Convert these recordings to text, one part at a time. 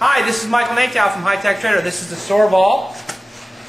Hi, this is Michael Natow from High Tech Trader. This is the Sorvall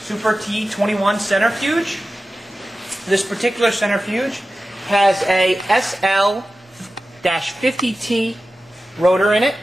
Super T21 centrifuge. This particular centrifuge has a SL-50T rotor in it.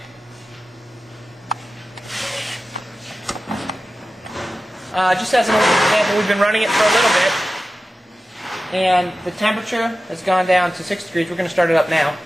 Uh, just as an example, we've been running it for a little bit, and the temperature has gone down to 6 degrees. We're going to start it up now.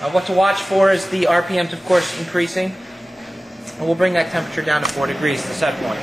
Uh, what to watch for is the RPMs, of course, increasing. And we'll bring that temperature down to 4 degrees, the set point.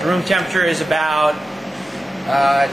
The room temperature is about uh,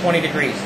20 degrees.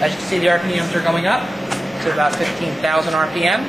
As you can see, the RPMs are going up to about 15,000 RPM.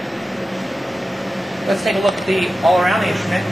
Let's take a look at the all-around instrument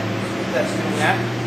that's doing that.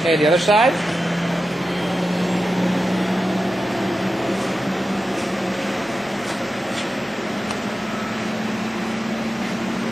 Okay, the other side.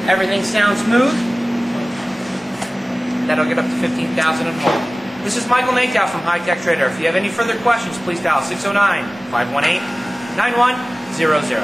Everything sounds smooth. That'll get up to 15,000 and more. This is Michael Natow from High Tech Trader. If you have any further questions, please dial 609 518 9100.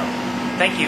Thank you.